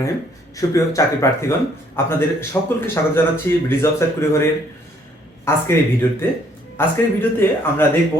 রহিম। সুপ্রিয় চাকরি প্রার্থীগণ, আপনাদের সকলকে স্বাগত জানাচ্ছি অফ সাইট কুড়িঘরের আজকের এই ভিডিওতে। আজকের এই ভিডিওতে আমরা দেখব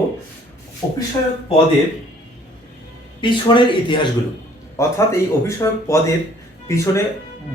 অফিসয়ক পদের পিছনের ইতিহাসগুলো। অর্থাৎ এই অফিসয়ক পদের পিছনে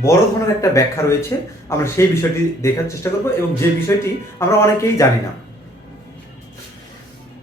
বড় ধরনের একটা ব্যাখ্যা রয়েছে। আমরা সেই বিষয়টি দেখার চেষ্টা করব এবং যে বিষয়টি আমরা অনেকেই জানি না।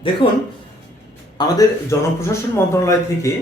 দেখুন, আমাদের জনপ্রশাসন মন্ত্রণালয় থেকে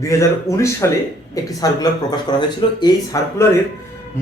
দুই হাজার উনিশ সালে একটি সার্কুলার প্রকাশ করা হয়েছিল। এই সার্কুলারের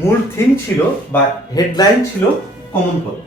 মূল থিম ছিল বা হেডলাইন ছিল কমন পদ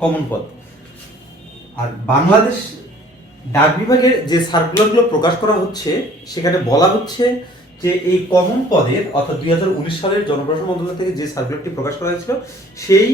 কমন পদ আর বাংলাদেশ ডাক বিভাগের যে সার্কুলারগুলো প্রকাশ করা হচ্ছে, সেখানে বলা হচ্ছে যে এই কমন পদের অর্থাৎ দুই হাজার উনিশ সালের জনপ্রশাসন মন্ত্রণালয় থেকে যে সার্কুলারটি প্রকাশ করা হয়েছিল, সেই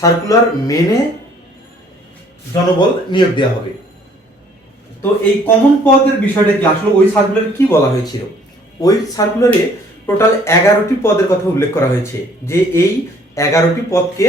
সার্কুলার মেনে জনবল নিয়োগ দেওয়া হবে। তো এই কমন পদের বিষয়টা কি? আসলে ওই সার্কুলারে কি বলা হয়েছিল? ওই সার্কুলারে টোটাল এগারোটি পদের কথা উল্লেখ করা হয়েছে, যে এই এগারোটি পদকে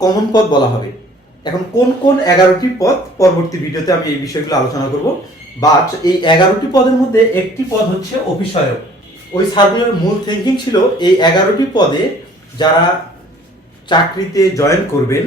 কমন পদ বলা হবে। এখন কোন কোন এগারোটি পদ? পরবর্তী ভিডিওতে আমি এই বিষয়গুলো আলোচনা করব। বাট এই এগারোটি পদের মধ্যে একটি পদ হচ্ছে অফিসয়ক ওই সার্কুলারের মূল থিঙ্কিং ছিল, এই এগারোটি পদে যারা চাকরিতে জয়েন করবেন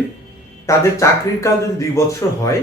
তাদের চাকরির কাল যদি দুই বছর হয়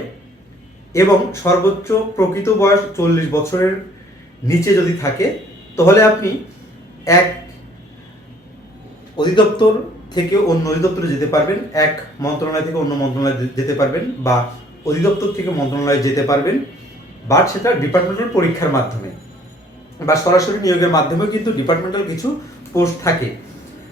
এবং সর্বোচ্চ প্রকৃত বয়স চল্লিশ বছরের নিচে যদি থাকে, তাহলে আপনি এক অধিদপ্তর থেকে অন্য অধিদপ্তরে যেতে পারবেন, এক মন্ত্রণালয় থেকে অন্য মন্ত্রণালয়ে যেতে পারবেন বা অধিদপ্তর থেকে মন্ত্রণালয়ে যেতে পারবেন, বাট সেটা ডিপার্টমেন্টাল পরীক্ষার মাধ্যমে বা সরাসরি নিয়োগের মাধ্যমেও কিন্তু ডিপার্টমেন্টাল কিছু পোস্ট থাকে।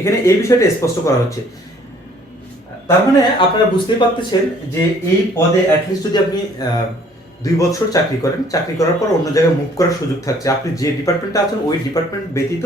এখানে এই বিষয়টা স্পষ্ট করা হচ্ছে। তার মানে আপনারা বুঝতেই পারতেছেন যে এই পদে অ্যাটলিস্ট যদি আপনি দুই বছর চাকরি করেন, চাকরি করার পর অন্য জায়গায় মুভ করার সুযোগ থাকছে। আপনি যে ডিপার্টমেন্টে আছেন, ওই ডিপার্টমেন্ট ব্যতীত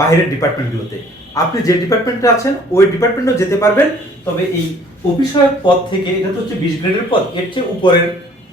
বাইরের ডিপার্টমেন্টগুলোতে আপনি যে ডিপার্টমেন্টে আছেন, ওই ডিপার্টমেন্টেও যেতে পারবেন। তবে এই অফিসয়ক পদ থেকে, এটা তো হচ্ছে বিশ গ্রেডের পদ, এর চেয়ে উপরের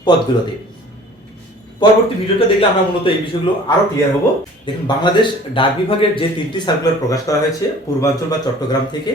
পদগুলোতে। পরবর্তী ভিডিওটা দেখলে আমরা মূলত এই বিষয়গুলো আরও ক্লিয়ার হব। দেখুন, বাংলাদেশ ডাক বিভাগের যে তিনটি সার্কুলার প্রকাশ করা হয়েছে, পূর্বাঞ্চল বা চট্টগ্রাম থেকে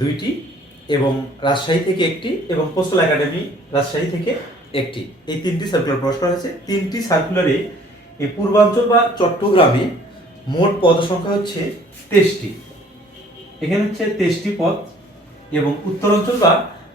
দুইটি এবং রাজশাহী থেকে একটি এবং পোস্টাল একাডেমি রাজশাহী থেকে একটি। এই তিনটি সার্কুলার প্রকাশ করা হয়েছে। তিনটি সার্কুলারে পূর্বাঞ্চল বা চট্টগ্রামে মোট পদ সংখ্যা হচ্ছে তেইশটি। এখানে হচ্ছে তেইশটি পদ এবং উত্তরাঞ্চল বা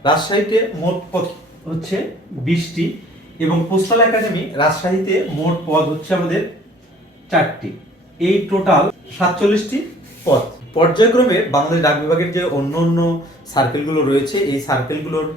রাজশাহীতে মোট পদ হচ্ছে বিশটি এবং পোস্টাল একাডেমি রাজশাহীতে মোট পদ হচ্ছে আমাদের চারটি। এই টোটাল সাতচল্লিশটি পদ। পর্যায়ক্রমে বাংলাদেশ ডাক বিভাগের যে অন্য অন্য সার্কেলগুলো রয়েছে, এই সার্কেলগুলোর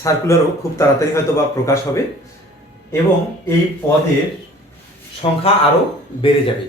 সার্কুলারও খুব তাড়াতাড়ি হয়তো বা প্রকাশ হবে এবং এই পদের সংখ্যা আরও বেড়ে যাবে।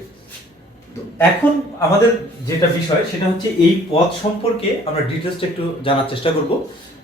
তো এখন আমাদের যেটা বিষয়, সেটা হচ্ছে এই পদ সম্পর্কে আমরা ডিটেলসটা একটু জানার চেষ্টা করব।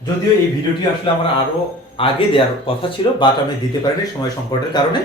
যদিও এই ভিডিওটি আসলে আমার আরও আগে দেওয়ার কথা ছিল বাট আমি দিতে পারিনি সময় সংকটের কারণে।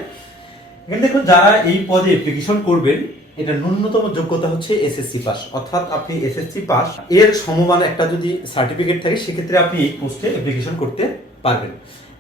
এখানে দেখুন, যারা এই পদে অ্যাপ্লিকেশন করবেন এটা ন্যূনতম যোগ্যতা হচ্ছে এসএসসি পাস অর্থাৎ আপনি এসএসসি পাস এর সমমান একটা যদি সার্টিফিকেট থাকে, সেক্ষেত্রে আপনি এই পোস্টে অ্যাপ্লিকেশন করতে পারবেন।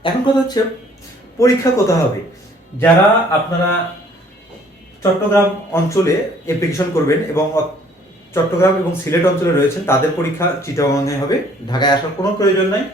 এখন কথা হচ্ছে, পরীক্ষা কোথায় হবে? যারা আপনারা চট্টগ্রাম অঞ্চলে অ্যাপ্লিকেশন করবেন এবং চট্টগ্রাম এবং সিলেট অঞ্চলে রয়েছেন, তাদের পরীক্ষা চিটাগাংয়ে হবে। ঢাকায় আসার কোনো প্রয়োজন নাই।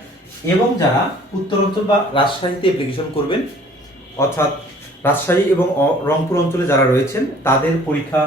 এবং যারা উত্তর অঞ্চল বা রাজশাহীতে অ্যাপ্লিকেশন করবেন, অর্থাৎ রাজশাহী এবং রংপুর অঞ্চলে যারা রয়েছেন, তাদের পরীক্ষা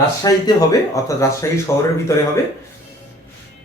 রাজশাহীতে হবে, অর্থাৎ রাজশাহী শহরের ভিতরে হবে।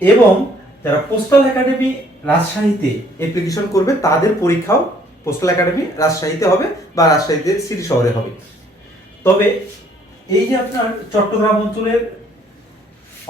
এবং যারা পোস্টাল একাডেমি রাজশাহীতে অ্যাপ্লিকেশন করবে, তাদের পরীক্ষাও পোস্টাল একাডেমি রাজশাহীতে হবে বা রাজশাহীতে সিটি শহরে হবে। তবে এই যে আপনার চট্টগ্রাম অঞ্চলের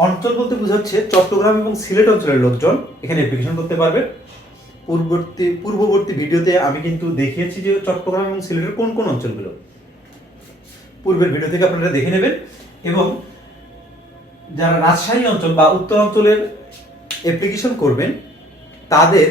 অঞ্চল বলতে বোঝাচ্ছে, চট্টগ্রাম এবং সিলেট অঞ্চলের লোকজন এখানে অ্যাপ্লিকেশন করতে পারবে। পূর্ববর্তী পূর্ববর্তী ভিডিওতে আমি কিন্তু দেখিয়েছি যে চট্টগ্রাম এবং সিলেটের কোন কোন অঞ্চলগুলো। পূর্বের ভিডিও থেকে আপনারা দেখে নেবেন এবং যারা রাজশাহী অঞ্চল বা উত্তর অঞ্চলের অ্যাপ্লিকেশন করবেন, তাদের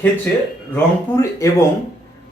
ক্ষেত্রে রংপুর এবং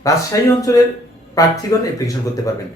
রাজশাহী অঞ্চলের প্রার্থীগণ অ্যাপ্লিকেশন করতে পারবেন।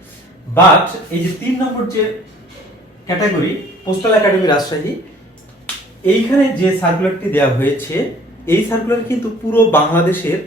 বাট এই যে তিন নম্বর যে ক্যাটাগরি পোস্টাল একাডেমি রাজশাহী, এইখানে যে সার্কুলারটি দেওয়া হয়েছে এই সার্কুলার কিন্তু পুরো বাংলাদেশের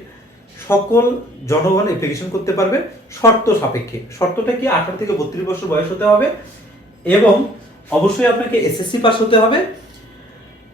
সকল জনগণ অ্যাপ্লিকেশন করতে পারবে শর্ত সাপেক্ষে। শর্তটা কি? আঠারো থেকে বত্রিশ বছর বয়স হতে হবে এবং অবশ্যই আপনাকে এসএসসি পাস হতে হবে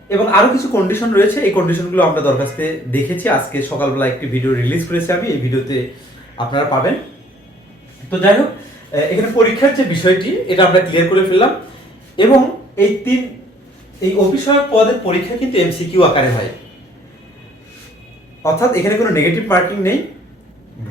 এবং আরও কিছু কন্ডিশন রয়েছে। এই কন্ডিশনগুলো আমরা দরখাস্তে দেখেছি। আজকে সকালবেলা একটি ভিডিও রিলিজ করেছি আমি। এই ভিডিওতে আপনারা পাবেন। তো যাই হোক এখানে পরীক্ষার যে বিষয়টি, এটা আমরা ক্লিয়ার করে ফেললাম। এবং এই তিন, এই অফিসয়ক পদের পরীক্ষা কিন্তু এমসিকিউ আকারে হয়। অর্থাৎ এখানে কোনো নেগেটিভ মার্কিং নেই,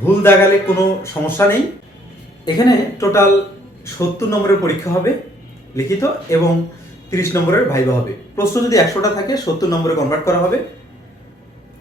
ভুল দাগালে কোনো সমস্যা নেই। এখানে টোটাল সত্তর নম্বরের পরীক্ষা হবে লিখিত এবং তিরিশ নম্বরের ভাইবা হবে। প্রশ্ন যদি একশোটা থাকে, সত্তর নম্বরে কনভার্ট করা হবে।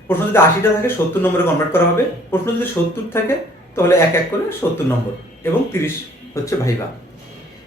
প্রশ্ন যদি আশিটা থাকে, সত্তর নম্বরে কনভার্ট করা হবে। প্রশ্ন যদি সত্তর থাকে, তাহলে এক এক করে সত্তর নম্বর এবং তিরিশ হচ্ছে ভাইবা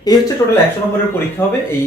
এই হচ্ছে টোটাল একশো নম্বরের পরীক্ষা হবে। এই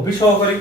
অফিস সহকারী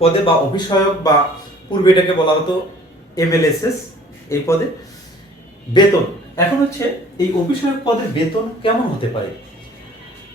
পদে বা অফিস সহায়ক বা পূর্বে এটাকে বলা হতো এমএলএসএস এই পদে। বেতন। এখন হচ্ছে এই অফিস সহায়ক পদের বেতন কেমন হতে পারে?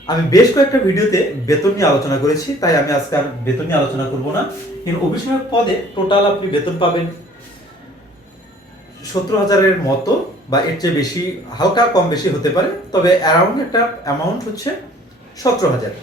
আমি বেশ কয়েকটা ভিডিওতে বেতন নিয়ে আলোচনা করেছি, তাই আমি আজকে আর বেতন নিয়ে আলোচনা করব না। কিন্তু অভিষেক পদে টোটাল আপনি বেতন পাবেন সত্তর হাজারের মতো বা এর চেয়ে বেশি, হালকা কম বেশি হতে পারে, তবে অ্যারাউন্ড একটা অ্যামাউন্ট হচ্ছে সতেরো হাজার।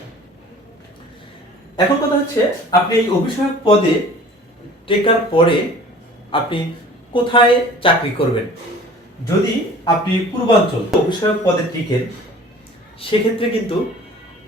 এখন কথা হচ্ছে, আপনি এই অভিষেক পদে টেকার পরে আপনি কোথায় চাকরি করবেন? যদি আপনি পূর্বাঞ্চল অভিষেক পদে টিকেন, সেক্ষেত্রে কিন্তু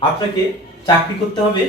আপনাকে চাকরি করতে হবে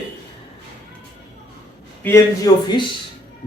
পিএমজি অফিস,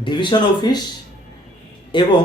ডিভিশন অফিস এবং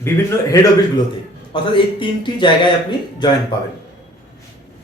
বিভিন্ন হেড অফিসগুলোতে অর্থাৎ এই তিনটি জায়গায় আপনি জয়েন পাবেন।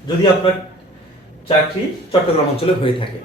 যদি আপনার চাকরি চট্টগ্রাম অঞ্চলে হয়ে থাকে।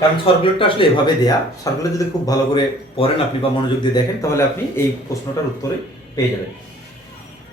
কারণ সার্কুলারটা আসলে এভাবে দেয়া সার্কুলার যদি খুব ভালো করে পড়েন আপনি বা মনোযোগ দিয়ে দেখেন, তাহলে আপনি এই প্রশ্নটার উত্তরে পেয়ে যাবেন।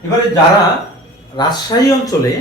এবারে যারা রাজশাহী অঞ্চলে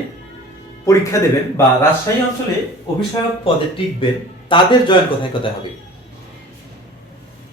পরীক্ষা দেবেন বা রাজশাহী অঞ্চলে অভিষেক পদে টিকবেন, তাদের জয়েন কোথায় কোথায় হবে?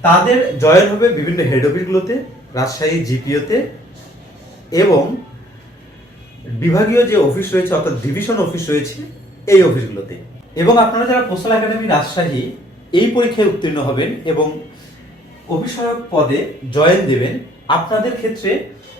তাদের জয়েন হবে বিভিন্ন হেড অফিসগুলোতে রাজশাহী জিপিওতে এবং বিভাগীয় যে অফিস রয়েছে, অর্থাৎ ডিভিশন অফিস রয়েছে, এই অফিসগুলোতে এবং আপনারা যারা পোস্টাল একাডেমি রাজশাহী, এই পরীক্ষায় উত্তীর্ণ হবেন এবং অভিষেক পদে জয়েন দেবেন, আপনাদের ক্ষেত্রে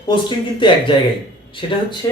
পোস্টিং কিন্তু এক জায়গায়। সেটা হচ্ছে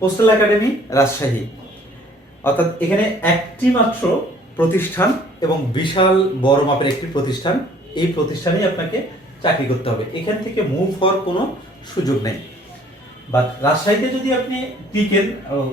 পোস্টাল একাডেমি রাজশাহী। অর্থাৎ এখানে একটি মাত্র প্রতিষ্ঠান এবং বিশাল বড় মাপের একটি প্রতিষ্ঠান। এই প্রতিষ্ঠানেই আপনাকে চাকরি করতে হবে। এখান থেকে মুভ হওয়ার কোনো সুযোগ নেই। বাট রাজশাহীতে যদি আপনি টিকেন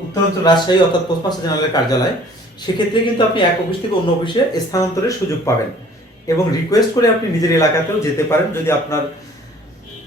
উত্তরাঞ্চল রাজশাহী অর্থাৎ পোস্টমাস্টার জেনারেলের কার্যালয় সেক্ষেত্রে কিন্তু আপনি এক অফিস থেকে অন্য অফিসে স্থানান্তরের সুযোগ পাবেন এবং রিকোয়েস্ট করে আপনি নিজের এলাকাতেও যেতে পারেন। যদি আপনার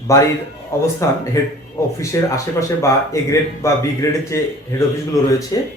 বাড়ির অবস্থান হেড অফিসের আশেপাশে বা এ গ্রেড বা বি গ্রেডের যে হেড অফিসগুলো রয়েছে,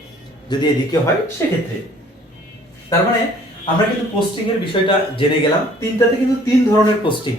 যদি এদিকে হয়, সেক্ষেত্রে। তার মানে আমরা কিন্তু পোস্টিংয়ের বিষয়টা জেনে গেলাম। তিনটাতে কিন্তু তিন ধরনের পোস্টিং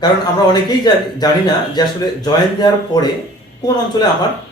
কারণ আমরা অনেকেই জানি- না যে আসলে জয়েন দেওয়ার পরে কোন অঞ্চলে আমার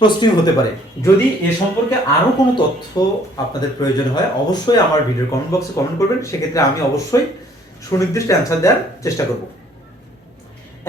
পোস্টিং হতে পারে। যদি এ সম্পর্কে আরও কোনো তথ্য আপনাদের প্রয়োজন হয়, অবশ্যই আমার ভিডিওর কমেন্ট বক্সে কমেন্ট করবেন। সেক্ষেত্রে আমি অবশ্যই সুনির্দিষ্ট অ্যান্সার দেওয়ার চেষ্টা করব।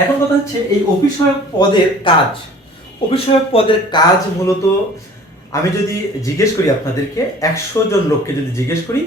এখন কথা হচ্ছে এই অভিষয়ক পদের কাজ। অভিষয়ক পদের কাজ মূলত আমি যদি জিজ্ঞেস করি আপনাদেরকে, একশো জন লোককে যদি জিজ্ঞেস করি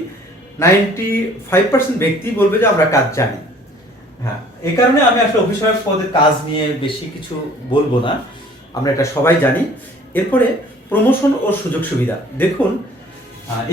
নাইনটি ফাইভ পার্সেন্ট ব্যক্তি বলবে যে আমরা কাজ জানি। হ্যাঁ এই কারণে আমি আসলে অভিষয়ক পদের কাজ নিয়ে বেশি কিছু বলব না। আমরা এটা সবাই জানি। এরপরে প্রমোশন ও সুযোগ সুবিধা। দেখুন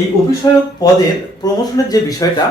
এই অভিষয়ক পদের প্রমোশনের যে বিষয়টা,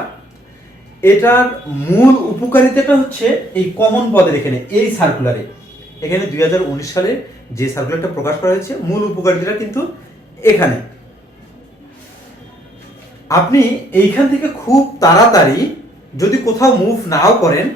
এটার মূল উপকারিতাটা হচ্ছে এই কমন পদের এখানে, এই সার্কুলারে এখানে দুই হাজার উনিশ সালে যে সার্কুলারটা প্রকাশ করা হয়েছে, মূল উপকারিতাটা কিন্তু এখানে। আপনি এইখান থেকে খুব তাড়াতাড়ি যদি কোথাও মুভ নাও করেন,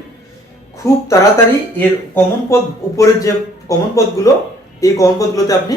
খুব তাড়াতাড়ি এর কমন পদ, উপরের যে কমন পদগুলো এই পদগুলোতে আপনি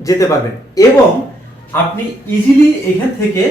যেতে পারবেন। এবং আপনি ইজিলি এখান থেকে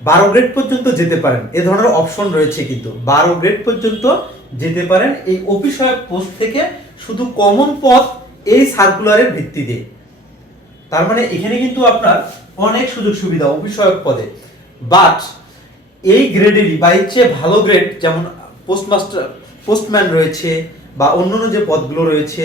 বারো গ্রেড পর্যন্ত যেতে পারেন। এ ধরনের অপশন রয়েছে কিন্তু। বারো গ্রেড পর্যন্ত যেতে পারেন। এই অফিসয়ক পোস্ট থেকে শুধু কমন পথ এই সার্কুলারের ভিত্তিতে। তার মানে এখানে কিন্তু আপনার অনেক সুযোগ সুবিধা অফিসয়ক পদে। বাট এই গ্রেডেরই বা এর চেয়ে ভালো গ্রেড যেমন পোস্টমাস্টার পোস্টম্যান রয়েছে বা অন্যান্য যে পদগুলো রয়েছে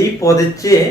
এই পদের চেয়ে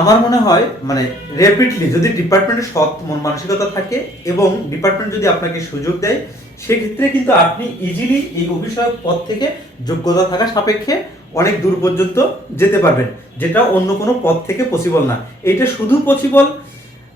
আমার মনে হয় মানে র্যাপিডলি যদি ডিপার্টমেন্টের সৎ মন মানসিকতা থাকে এবং ডিপার্টমেন্ট যদি আপনাকে সুযোগ দেয়, সেক্ষেত্রে কিন্তু আপনি ইজিলি এই অভিষেক পদ থেকে যোগ্যতা থাকা সাপেক্ষে অনেক দূর পর্যন্ত যেতে পারবেন, যেটা অন্য কোনো পদ থেকে পসিবল না। এইটা শুধু পসিবল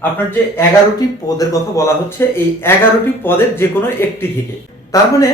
আপনার যে এগারোটি পদের কথা বলা হচ্ছে, এই এগারোটি পদের যে কোনো একটি থেকে। তার মানে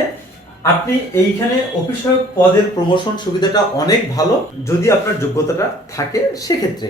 আপনি এইখানে অফিসয়ক পদের প্রমোশন সুবিধাটা অনেক ভালো, যদি আপনার যোগ্যতাটা থাকে সেক্ষেত্রে।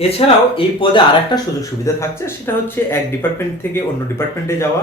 এছাড়াও এই পদে আর একটা সুযোগ সুবিধা থাকছে, সেটা হচ্ছে এক ডিপার্টমেন্ট থেকে অন্য ডিপার্টমেন্টে যাওয়া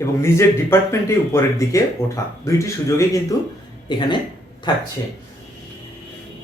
এবং নিজের ডিপার্টমেন্টে উপরের দিকে ওঠা। দুইটি সুযোগে কিন্তু এখানে থাকছে।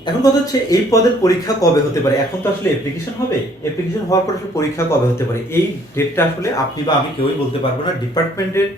এখন কথা হচ্ছে, এই পদের পরীক্ষা কবে হতে পারে? এখন তো আসলে অ্যাপ্লিকেশন হবে। অ্যাপ্লিকেশন হওয়ার পর আসলে পরীক্ষা কবে হতে পারে? এই ডেটটা আসলে আপনি বা আমি কেউই বলতে পারব না। ডিপার্টমেন্টের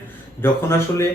যখন আসলে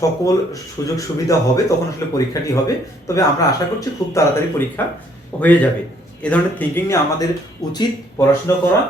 সকল সুযোগ সুবিধা হবে, তখন আসলে পরীক্ষাটি হবে। তবে আমরা আশা করছি খুব তাড়াতাড়ি পরীক্ষা হয়ে যাবে। এ ধরনের থিঙ্কিং নিয়ে আমাদের উচিত পড়াশোনা করা।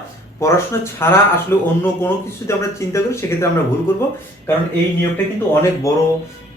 পড়াশোনা ছাড়া আসলে অন্য কোনো কিছু যদি আমরা চিন্তা করি, সেক্ষেত্রে আমরা ভুল করব। কারণ এই নিয়োগটা কিন্তু অনেক বড়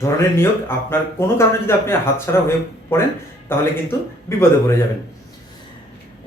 ধরনের নিয়োগ। আপনার কোনো কারণে যদি আপনি হাতছাড়া হয়ে পড়েন, তাহলে কিন্তু বিপদে পড়ে যাবেন।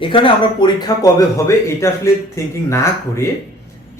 এখানে আমরা পরীক্ষা কবে হবে, এটা আসলে থিঙ্কিং না করে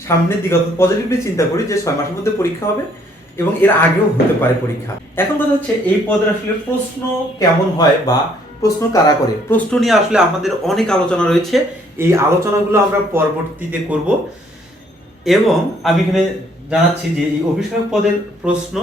সামনের দিকে পজিটিভলি চিন্তা করি যে ছয় মাসের মধ্যে পরীক্ষা হবে এবং এর আগেও হতে পারে পরীক্ষা। এখন কথা হচ্ছে এই পদের আসলে প্রশ্ন কেমন হয় বা প্রশ্ন কারা করে? প্রশ্ন নিয়ে আসলে আমাদের অনেক আলোচনা রয়েছে। এই আলোচনাগুলো আমরা পরবর্তীতে করব। এবং আমি এখানে জানাচ্ছি যে এই অভিষেক পদের প্রশ্ন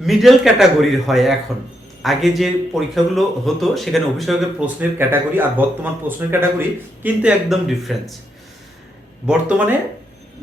মিডল ক্যাটাগরির হয় এখন। আগে যে পরীক্ষাগুলো হতো, সেখানে অভিষেকের প্রশ্নের ক্যাটাগরি আর বর্তমান প্রশ্নের ক্যাটাগরি কিন্তু একদম ডিফারেন্স বর্তমানে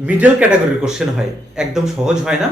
মিডল ক্যাটাগরির কোশ্চেন হয়, একদম সহজ হয় না।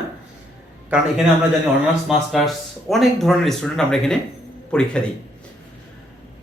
কারণ এখানে আমরা জানি অনার্স মাস্টার্স অনেক ধরনের স্টুডেন্ট আমরা এখানে পরীক্ষা দিই।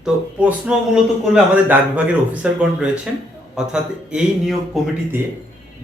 তো প্রশ্ন মূলত করবে আমাদের ডাক বিভাগের অফিসারগণ রয়েছেন, অর্থাৎ এই নিয়োগ কমিটিতে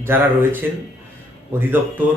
যারা রয়েছেন, অধিদপ্তর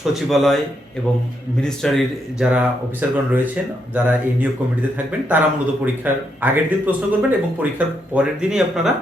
সচিবালয় এবং মিনিস্টারির যারা অফিসারগণ রয়েছেন, যারা এই নিয়োগ কমিটিতে থাকবেন, তারা মূলত পরীক্ষার আগের দিন প্রশ্ন করবেন এবং পরীক্ষার পরের দিনই আপনারা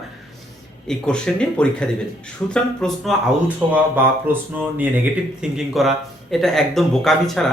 এই কোশ্চেন নিয়ে পরীক্ষা দেবেন সুতরাং প্রশ্ন আউট হওয়া বা প্রশ্ন নিয়ে নেগেটিভ থিঙ্কিং করা, এটা একদম বোকামি ছাড়া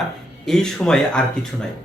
এই সময়ে আর কিছু নয়।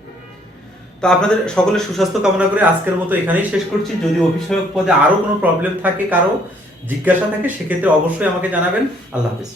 তো আপনাদের সকলের সুস্বাস্থ্য কামনা করে আজকের মতো এখানেই শেষ করছি। যদি অভিষেক পদে আরও কোনো প্রবলেম থাকে, কারও জিজ্ঞাসা থাকে, সেক্ষেত্রে অবশ্যই আমাকে জানাবেন। আল্লাহ হাফিজ।